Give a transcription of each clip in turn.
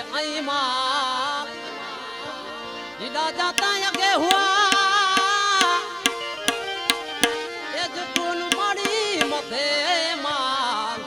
आए आई माँ जिदा जाता आगे हुआ ये जुकुन मड़ी मथे माल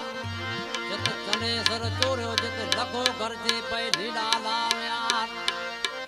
जत चने सर चोरो जत लखो घर जे पे ढीला लाम यार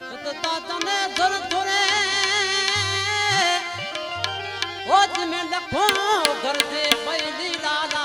जत ता चने सर चोरे ओज में लखो घर जे पे ढीला लाम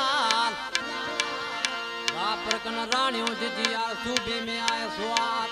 કન રાણ્યો જીજી આ સુબી મે આય સ્વાદ.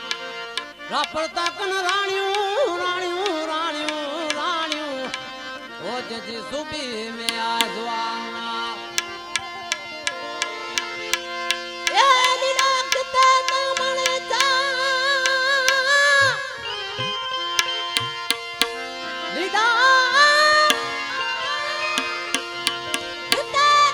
રાપર તા કન રાણ્યું રાણ્યું રાણ્યું રાણ્યું. ઓ જજી સુબી મે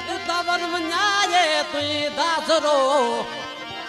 તું તવન મન્યાએ તુઈ દાસરો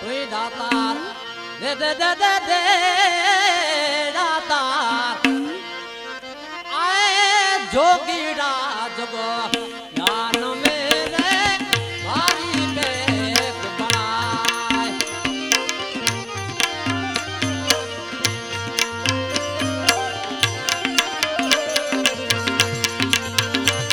તુઈ દાતાર. દે દે દે દે દે, દાતાર. આય જોગીડા જગો.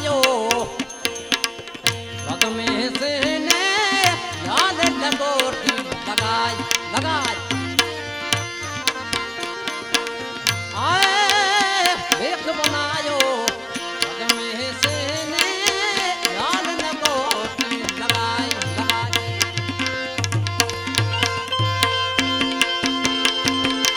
yo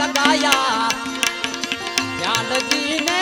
લટકાયા ખ્યાલજીને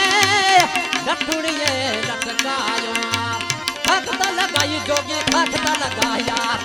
રઠુડીએ લટકાયા. ખખત લગાઈ જોગી ખખત લગાયા.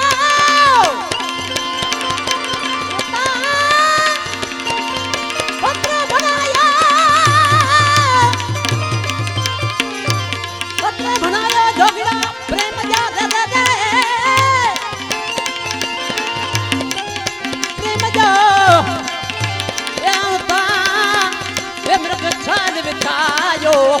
વિછાયો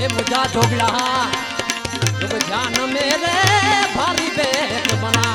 એ મુજા ઢોગલા જાન મેરે ભારી બેટ બનાયા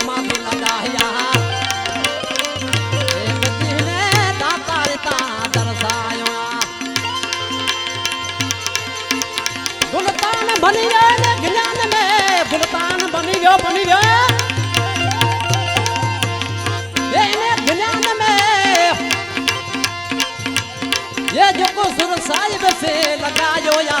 जेको सुर साहिब से लॻायो या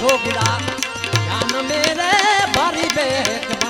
ढोगड़ा कान में रे भारी बेत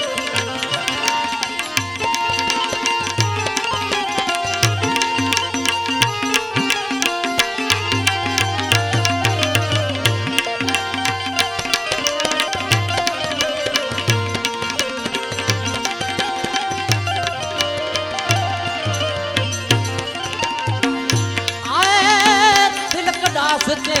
વાંચશે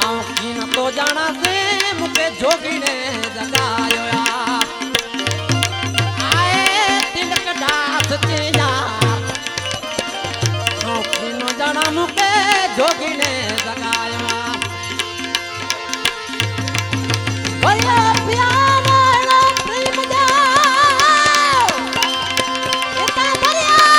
આંખીન તો જાણાશે મુકે જોગીને જગાયો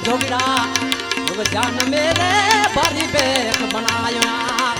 જોગડા જાન મેરે ભરી બેક બનાયો